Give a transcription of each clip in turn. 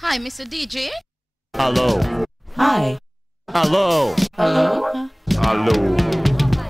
Hi, Mr. DJ. Hello. Hi. Hello. Hello? Hello.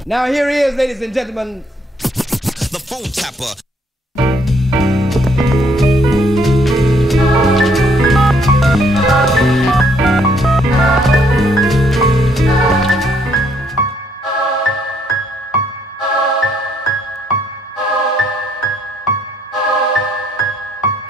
Now here he is, ladies and gentlemen. The phone tapper.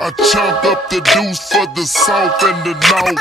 I chunk up the deuce for the south and the north.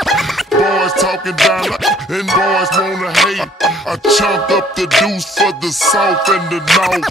Boys talking down and boys wanna hate. I chunk up the deuce for the south and the north.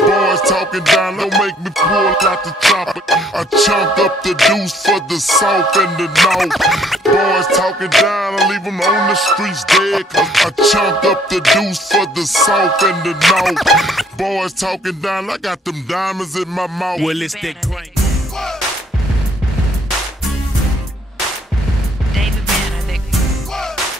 Boys talking down, don't make me pull out the chopper. I chunk up the deuce for the south and the north. Boys talking down, I leave them on the streets dead. I chunk up the deuce for the south and the north. Boys talking down, I got them diamonds in my mouth. Well, it's that crank.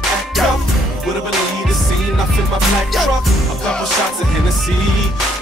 Couple, let's go act out. Would've believed the scene, I fill my black truck. A couple shots of Hennessy.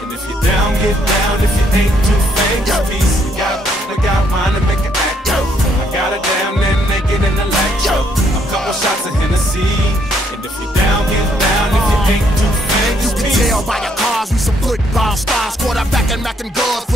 And if you're down, get down. If you ain't too famous, peace. You got, I got mine to make an act out. I got it down there naked in the light show. A couple shots of Hennessy. And if you're down, get down. If you ain't too famous, You can tell by your cars, we some football stars. Quarterback and Mac and guards, pull them fast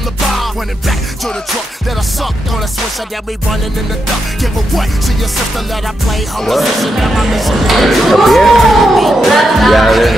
from the bar. Running back to the truck that I sucked on a swisher that we running in the duck. Give a what to your sister, let her play her position. Now my mission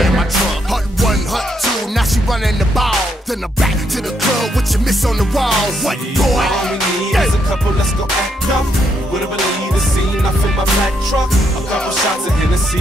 in my truck. Hut one, hut two, now she running the ball. Then the back to the club with your miss on the wall. What boy? All we need is a couple, let's go act up. Would've believed the scene, I fill my black truck. A couple shots of Hennessy.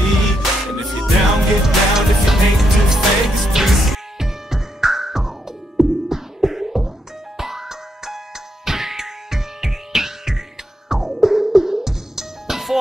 And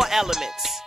four elements.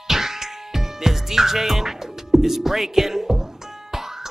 There's DJing, there's breaking,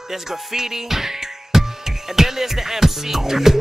there's graffiti, and then there's the MC.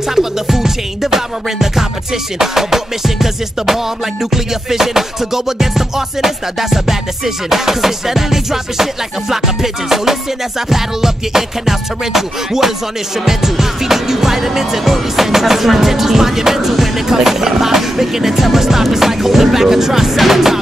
Top of the food chain, devouring the competition. Abort mission, cause it's the bomb like nuclear fission. To go against them arsonists, now that's a bad decision. Cause it's steadily dropping shit like a flock of pigeons. So listen as I paddle up your ear canals torrential. Waters on instrumental, feeding you vitamins and only essentials. My intentions monumental when it comes to hip hop. Making the terror stop, it's like holding back a triceratops.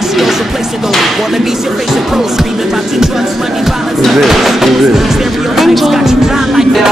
Our ratios replacing those. Wanna be your facing pros, screaming about your drugs, money, violence. Stereotypes got you blind like this.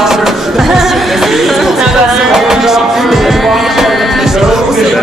The bullshit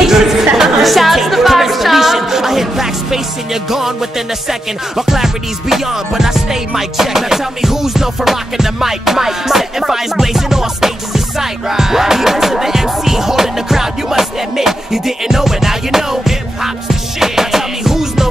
is Shouts to Barbershop. I hit backspace and you're gone within a second. My clarity's beyond, but I stay mic check. Now tell me who's known for rocking the mic. Mic, setting fires blazing, all stages in sight. Even to the MC holding the crowd, you must admit you didn't know it. Now you know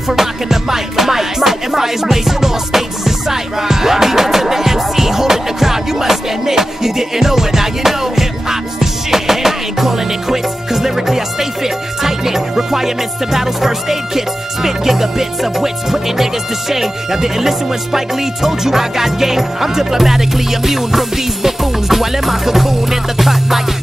for rocking the mic. Mic, setting fires blazing, all stages in sight. Even to the MC holding the crowd, you must admit you didn't know it. Now you know hip hop's the shit. And I ain't calling it quits, cause lyrically I stay fit. Tight knit, requirements to battles, first aid kits. Spit gigabits of wits, putting niggas to shame. Y'all didn't listen when Spike Lee told you I got game. I'm diplomatically immune from these buffoons. Dwell in my cocoon in the cut like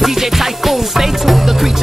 DJ Typhoon. Stay tuned,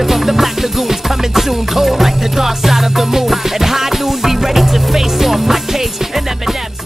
from the black lagoons coming soon. Cold like the dark side of the moon. At high noon, be ready to face off my Cage and Eminem's.